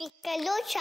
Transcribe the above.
Piccaloosa.